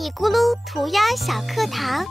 米咕噜涂鸦小课堂。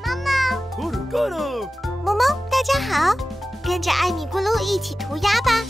妈妈，咕噜咕噜，萌萌，大家好，跟着艾米咕噜一起涂鸦吧。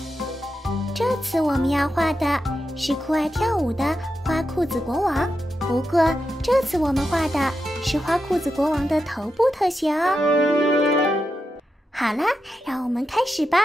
这次我们要画的是酷爱跳舞的花裤子国王，不过这次我们画的是花裤子国王的头部特写哦。好啦，让我们开始吧。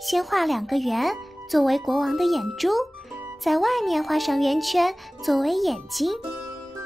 先画两个圆作为国王的眼珠。在外面画上圆圈作为眼睛，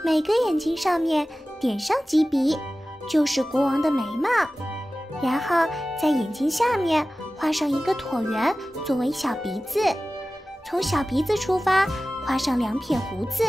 每个眼睛上面点上几笔，就是国王的眉毛。然后在眼睛下面画上一个椭圆作为小鼻子，从小鼻子出发画上两撇胡子，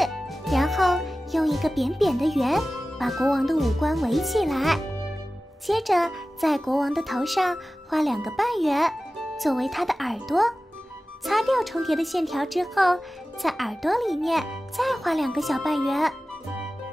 然后用一个扁扁的圆把国王的五官围起来。接着在国王的头上画两个半圆，作为他的耳朵。擦掉重叠的线条之后，在耳朵里面再画两个小半圆。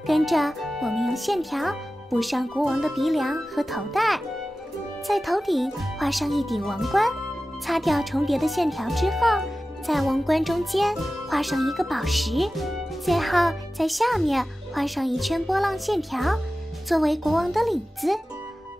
跟着我们用线条补上国王的鼻梁和头带，在头顶画上一顶王冠。擦掉重叠的线条之后，在王冠中间画上一个宝石，最后在下面画上一圈波浪线条，作为国王的领子。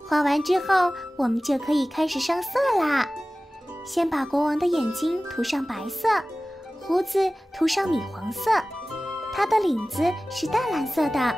画完之后，我们就可以开始上色啦。先把国王的眼睛涂上白色，胡子涂上米黄色，他的领子是淡蓝色的，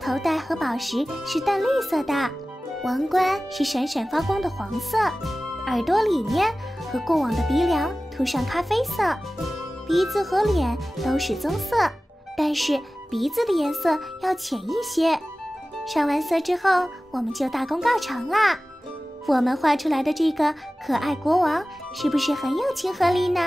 头带和宝石是淡绿色的，王冠是闪闪发光的黄色，耳朵里面和过往的鼻梁涂上咖啡色，鼻子和脸都是棕色，但是鼻子的颜色要浅一些。上完色之后，我们就大功告成啦。我们画出来的这个可爱国王是不是很有亲和力呢？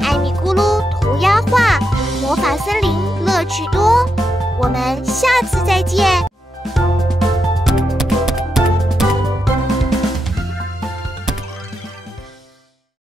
艾米咕噜涂鸦画，魔法森林乐趣多，我们下次再见。